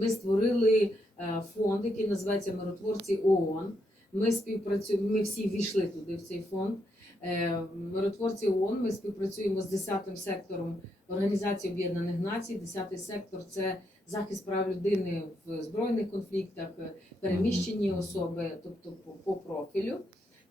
Ми створили е, фонд, який називається Миротворці ООН. Ми співпрацюємо, ми всі війшли туди в цей фонд. Е, Миротворці ООН. Ми співпрацюємо з 10-м сектором Організації Об'єднаних Націй. 10 сектор це захист прав людини в збройних конфліктах, е, переміщені особи, тобто по, профілю.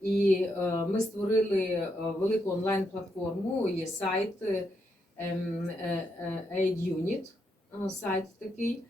І ми створили велику онлайн-платформу. Є сайт ем, Aid Unit, е, сайт такий.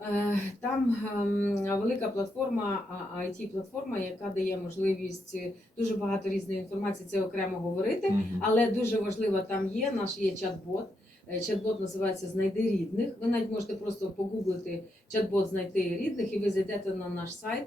Е, Там ем, велика платформа, it платформа яка дає можливість е, дуже багато різної інформації. Це окремо говорити. Але дуже важливо там є наш є чат-бот. Е, Чат-бот називається Знайди рідних. Ви навіть можете просто погуглити чат-бот Знайти рідних, і ви зайдете на наш сайт.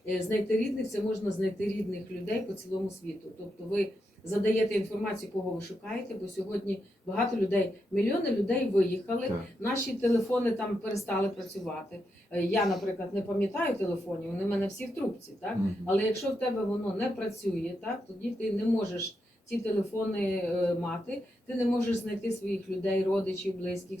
Знайти рідних це можна знайти рідних людей по цілому світу. Тобто ви задаєте інформацію, кого ви шукаєте, бо сьогодні багато людей, мільйони людей виїхали. Так. Наші телефони там перестали працювати. Е, Я, наприклад, не пам'ятаю телефонів, вони в мене всі в трубці. Так? Мгм. Але якщо в тебе воно не працює, так тоді ти не можеш ці телефони е, мати, ти не можеш знайти своїх людей, родичів, близьких,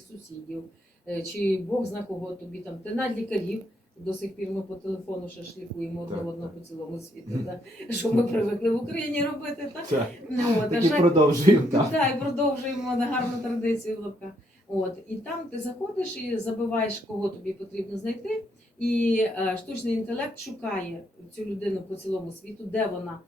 сусідів, е, чи Бог зна кого тобі там. Ти навіть лікарів. До сих пір ми по телефону ще ж лікуємо одне одного по цілому світу. Так? Що ми привикли в Україні робити, так? Так. Ну, от, і ще- продовжуємо. Так. так, і продовжуємо на гарну традицію в лапках. От і там ти заходиш і забиваєш, кого тобі потрібно знайти. І е, штучний інтелект шукає цю людину по цілому світу, де вона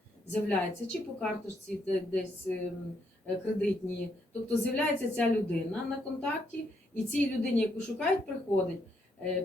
з'являється, чи по карточці, де десь ем, е, кредитні. Тобто з'являється ця людина на контакті, і цій людині, яку шукають, приходить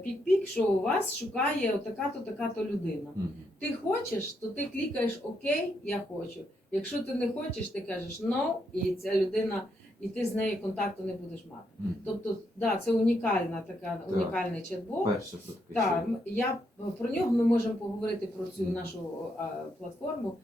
пік-пік, що у вас шукає така-то, така-то людина. Мгм. Ти хочеш, то ти клікаєш Окей, я хочу. Якщо ти не хочеш, ти кажеш No, і ця людина, і ти з нею контакту не будеш мати. Мгм. Тобто, да, це унікальна така Так. унікальний чат-бот. Так, я про нього ми можемо поговорити про цю Мгм. нашу а, платформу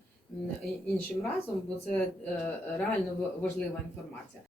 іншим разом, бо це е, реально важлива інформація.